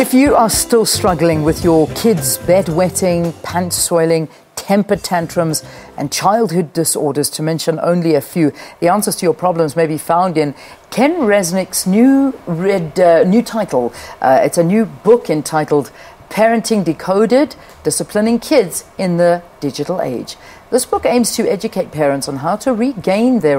If you are still struggling with your kids' bedwetting, pants soiling, temper tantrums, and childhood disorders, to mention only a few, the answers to your problems may be found in Ken Resnick's new read, uh, new title. Uh, it's a new book entitled Parenting Decoded Disciplining Kids in the Digital Age. This book aims to educate parents on how to regain their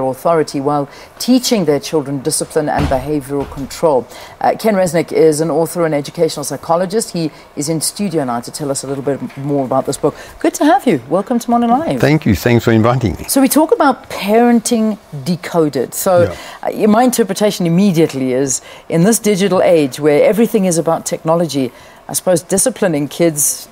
authority while teaching their children discipline and behavioral control. Uh, Ken Resnick is an author and educational psychologist. He is in studio now to tell us a little bit more about this book. Good to have you. Welcome to Morning Live. Thank you. Thanks for inviting me. So, we talk about parenting decoded. So, yeah. uh, my interpretation immediately is in this digital age where everything is about technology, I suppose disciplining kids,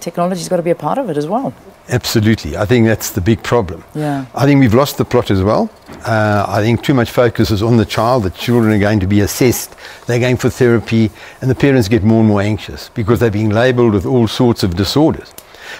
technology's got to be a part of it as well. Absolutely. I think that's the big problem. Yeah. I think we've lost the plot as well. Uh, I think too much focus is on the child. The children are going to be assessed. They're going for therapy, and the parents get more and more anxious because they're being labelled with all sorts of disorders.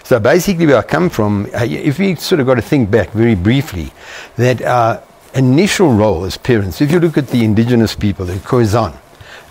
So basically, where I come from, uh, if we sort of got to think back very briefly, that our initial role as parents, if you look at the indigenous people, the Khoisan,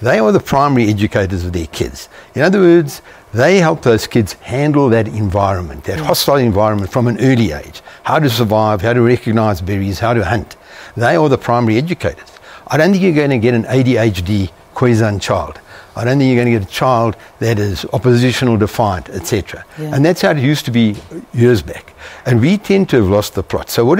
they are the primary educators of their kids. In other words, they help those kids handle that environment, that hostile environment from an early age. How to survive, how to recognize berries, how to hunt. They are the primary educators. I don't think you're going to get an ADHD Khoisan child. I don't think you're going to get a child that is oppositional defiant, etc. Yeah. And that's how it used to be years back. And we tend to have lost the plot. So what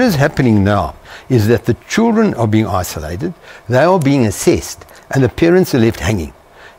is happening now is that the children are being isolated, they are being assessed, and the parents are left hanging.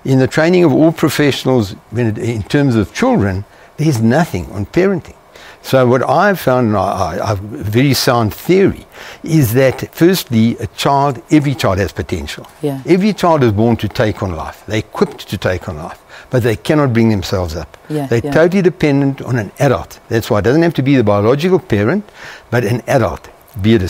In the training of all professionals, in terms of children, there's nothing on parenting. So what I've found, a very sound theory, is that firstly, a child, every child has potential. Yeah. Every child is born to take on life. They're equipped to take on life, but they cannot bring themselves up. Yeah, They're yeah. totally dependent on an adult. That's why it doesn't have to be the biological parent, but an adult, be it a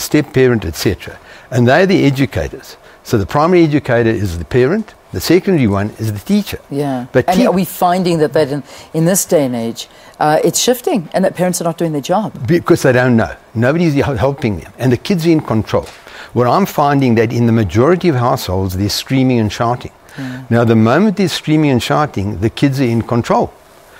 step parent, etc. And they're the educators. So the primary educator is the parent. The secondary one is the teacher. Yeah. But and are we finding that, that in, in this day and age, uh, it's shifting and that parents are not doing their job? Because they don't know. Nobody's helping them. And the kids are in control. What I'm finding that in the majority of households, they're screaming and shouting. Yeah. Now, the moment they're screaming and shouting, the kids are in control.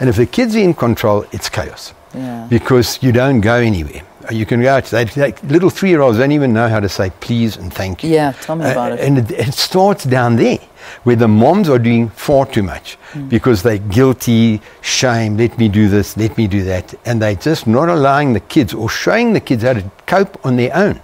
And if the kids are in control, it's chaos. Yeah. Because you don't go anywhere. You can go out. They, they, little three-year-olds don't even know how to say please and thank you. Yeah, tell me about uh, it. And it, it, starts down there, where the moms are doing far too much mm. because they're guilty, shame. Let me do this. Let me do that, and they're just not allowing the kids or showing the kids how to cope on their own.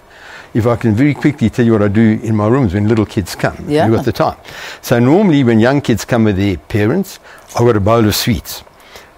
If I can very quickly tell you what I do in my rooms when little kids come, yeah. you've got the time. So normally when young kids come with their parents, I've got a bowl of sweets.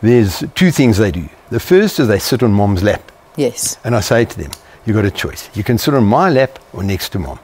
There's two things they do. The first is they sit on mom's lap Yes. And I say to them, you've got a choice. You can sit on my lap or next to mom.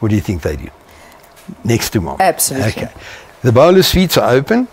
What do you think they do? Next to mom. Absolutely. Okay. The bowl of sweets are open.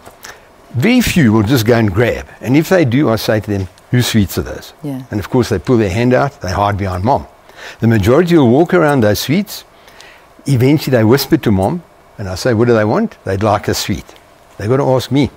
Very few will just go and grab. And if they do, I say to them, whose sweets are those? Yeah. And of course, they pull their hand out, they hide behind mom. The majority will walk around those sweets. Eventually, they whisper to mom, and I say, what do they want? They'd like a sweet. They've got to ask me.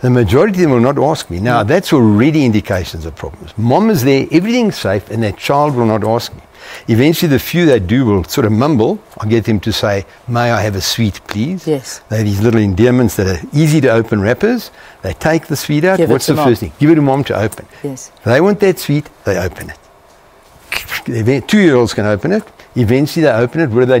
The majority of them will not ask me. Now, hmm. that's already indications of problems. Mom is there, everything's safe, and that child will not ask me. Eventually, the few that do will sort of mumble. I get them to say, May I have a sweet, please? Yes. They have these little endearments that are easy to open wrappers. They take the sweet out. Give What's the mom. first thing? Give it to mom to open. Yes. They want that sweet, they open it. Two year olds can open it. Eventually, they open it. What do they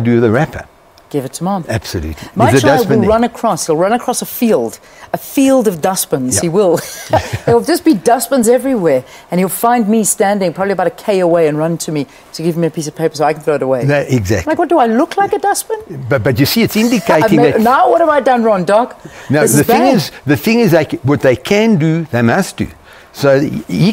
do with the wrapper? Give it to mom. Absolutely. My child will there. run across. He'll run across a field, a field of dustbins. Yeah. He will. There'll just be dustbins everywhere, and he'll find me standing probably about a k away and run to me to give me a piece of paper so I can throw it away. No, exactly. Like, what do I look like a dustbin? But, but you see, it's indicating made- that. now, what have I done wrong, Doc? No, this the thing bad. is, the thing is, they, what they can do, they must do. So he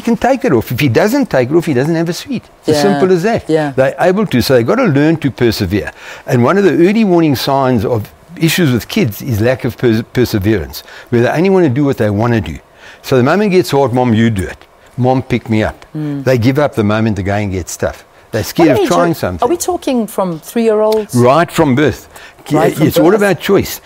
can take it off. If he doesn't take it off, he doesn't have a sweet. It's Yeah, as simple as that. yeah. They're able to. So they've got to learn to persevere. And one of the early warning signs of issues with kids is lack of pers- perseverance, where they only want to do what they want to do. So the moment it gets hard, mom, you do it. Mom, pick me up. Hmm. They give up the moment the going gets tough. They're scared. Of trying are, something. Are we talking from three-year-olds? Right from birth. Right from it's all about choice.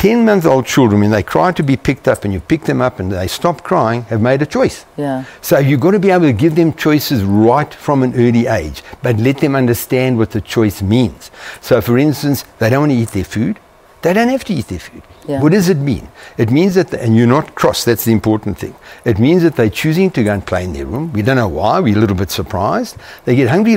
10 month old children, when they cry to be picked up and you pick them up and they stop crying, have made a choice. Yeah. So you've got to be able to give them choices right from an early age, but let them understand what the choice means. So, for instance, they don't want to eat their food. They don't have to eat their food. Yeah. What does it mean? It means that, and you're not cross, that's the important thing. It means that they're choosing to go and play in their room. We don't know why, we're a little bit surprised. They get hungry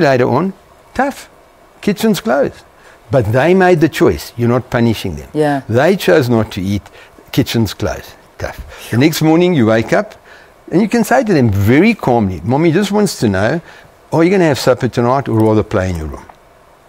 later on, tough. Kitchen's closed. But they made the choice. You're not punishing them. Yeah. They chose not to eat, kitchen's closed. Tough. The next morning you wake up and you can say to them very calmly, Mommy just wants to know, are you going to have supper tonight or rather play in your room?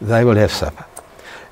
They will have supper.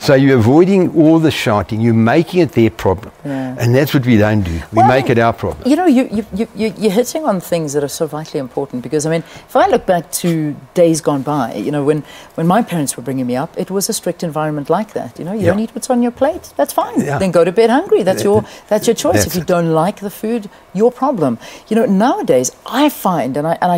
So you're avoiding all the shouting. You're making it their problem. Yeah. And that's what we don't do. We Well, make it our problem. You know, you, you, you, you- you're hitting on things that are so vitally important because, I mean, if I look back to days gone by, you know, when, when my parents were bringing me up, it was a strict environment like that. You know, you don't eat what's on your plate. That's fine. Yeah. Then go to bed hungry. That's your, that's your choice. That's if you it. don't like the food, your problem. You know, nowadays, I find, and I, and I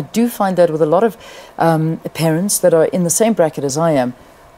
do find that with a lot of um, parents that are in the same bracket as I am,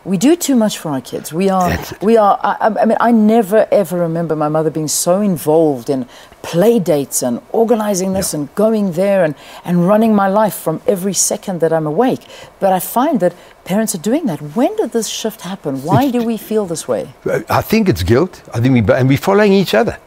we do too much for our kids. We are, we are. I, I- mean, I never ever remember my mother being so involved in play dates and organizing this and going there and, and running my life from every second that I'm awake. But I find that parents are doing that. When did this shift happen? Why do we feel this way? I think it's guilt. I think we, and we're following each other.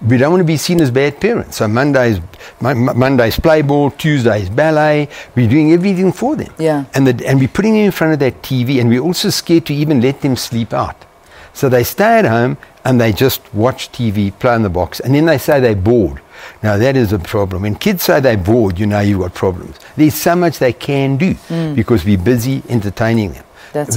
We don't want to be seen as bad parents. So Monday's, Mon- Mon- Monday's play ball, Tuesday's ballet. We're doing everything for them. Yeah. And, the, and we're putting them in front of that TV and we're also scared to even let them sleep out. So they stay at home and they just watch TV, play in the box, and then they say they're bored. Now that is a problem. When kids say they're bored, you know you've got problems. There's so much they can do because we're busy entertaining them. That's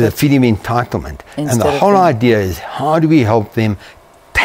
feeding them entitlement. and the whole idea is how do we help them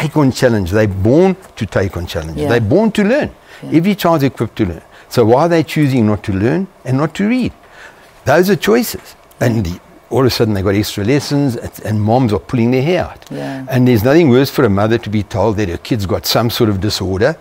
take on challenge? They're born to take on challenges. Yeah. They're born to learn. Every child's equipped to learn. So why are they choosing not to learn and not to read? Those are choices. And the, all of a sudden they've got extra lessons and- and moms are pulling their hair out. Yeah. And there's nothing worse for a mother to be told that her kid's got some sort of disorder.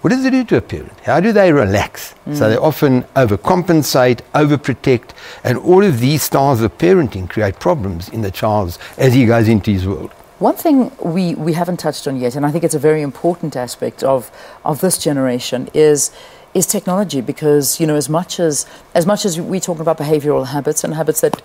What does it do to a parent? How do they relax? So mm. they often overcompensate, overprotect, and all of these styles of parenting create problems in the child as he goes into his world. One thing we, we haven't touched on yet, and I think it's a very important aspect of, of this generation, is is technology. Because you know, as much as as much as we talk about behavioural habits and habits that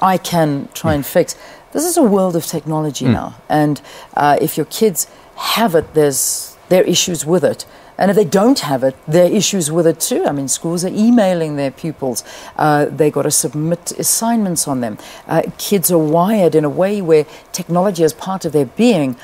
I can try and fix, this is a world of technology now. And uh, if your kids have it, there's there are issues with it. And if they don't have it, there are issues with it too. I mean, schools are emailing their pupils. Uh, they got to submit assignments on them. Uh, kids are wired in a way where technology is part of their being,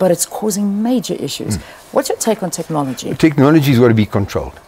but it's causing major issues. What's your take on technology? Technology's got to be controlled.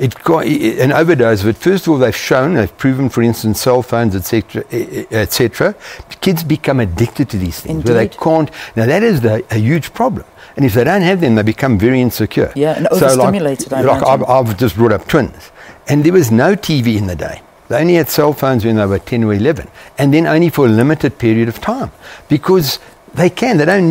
It got, an overdose of it. First of all, they've shown, they've proven, for instance, cell phones, etc., etc. Kids become addicted to these things where they can't. Now that is the, a huge problem. And if they don't have them, they become very insecure. Yeah, and overstimulated, I Like, like. I've, I've just brought up twins, and there was no TV in the day. They only had cell phones when they were 10 or 11, and then only for a limited period of time because they can, they don't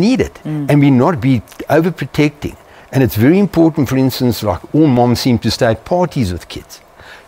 need it. Mm. And we not be overprotecting. And it's very important, for instance, like all moms seem to stay at parties with kids.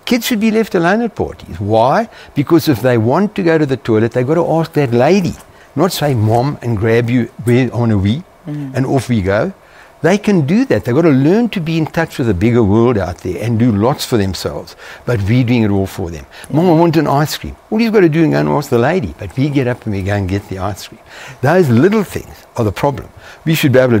Kids should be left alone at parties. Why? Because if they want to go to the toilet, they've got to ask that lady, not say mom and grab you where on a wee mm. and off we go. They can do that. They've got to learn to be in touch with the bigger world out there and do lots for themselves. But we're doing it all for them. Mom, I want an ice cream. All you've got to do is go and ask the lady. But we get up and we go and get the ice cream. Those little things are the problem. We should be able to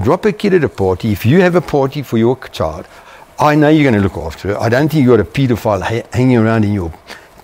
drop a kid at a party. If you have a party for your child, I know you're going to look after her. I don't think you've got a paedophile ha- hanging around in your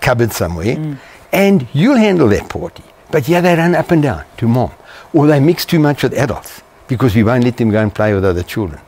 cupboard somewhere. Mm. And you'll handle that party. But yeah, they run up and down to mom. Or they mix too much with adults because we won't let them go and play with other children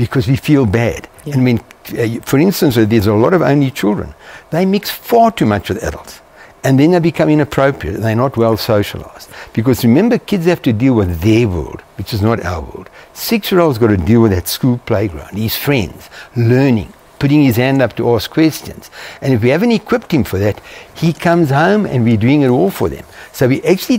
because we feel bad. Yeah. And when, uh, for instance, uh, there's a lot of only children. They mix far too much with adults. And then they become inappropriate. They're not well socialized. Because remember, kids have to deal with their world, which is not our world. Six-year-old's got to deal with that school playground, his friends, learning, putting his hand up to ask questions. And if we haven't equipped him for that, he comes home and we're doing it all for them. So we're actually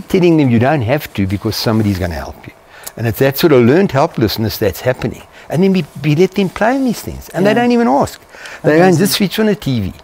telling them you don't have to because somebody's going to help you. And it's that sort of learned helplessness that's happening. And then we, we let them play in these things. And Yeah. they don't even ask. They go and just switch on the TV.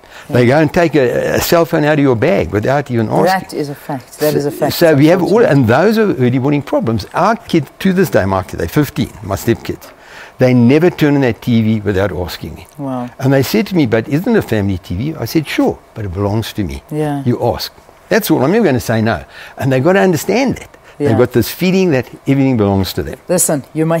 They go and take a, a cell phone out of your bag without even asking. That is a fact. That is a fact. So we have all, and those are early warning problems. Our kid, to this day, my kid, they're 15, my stepkids, they never turn on that TV without asking me. Wow. And they said to me, but isn't it a family TV? I said, sure, but it belongs to me. Yeah. You ask. That's all. I'm never going to say no. And they've got to understand that. Yeah. They've got this feeling that everything belongs to them. Listen, you're my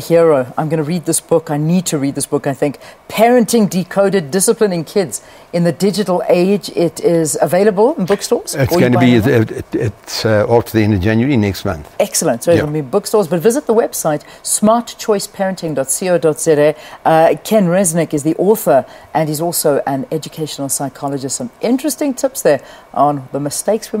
hero. I'm going to read this book. I need to read this book, I think. Parenting Decoded Disciplining Kids in the Digital Age. It is available in bookstores. It's going to be it, it, it's uh, after the end of January next month. Excellent. So Yeah. it'll be bookstores, but visit the website smartchoiceparenting.co.za. Uh, Ken Resnick is the author, and he's also an educational psychologist. Some interesting tips there on the mistakes we're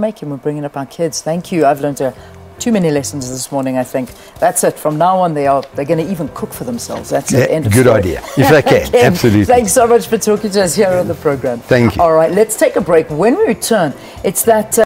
making when bringing up our kids. Thank you. I've learned uh, too many lessons this morning. I think that's it. From now on, they are they're going to even cook for themselves. That's it. Yeah, End of good story. idea. If they can, absolutely. Thanks so much for talking to us here on the program. Thank you. All right, let's take a break. When we return, it's that. Uh,